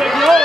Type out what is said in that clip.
Take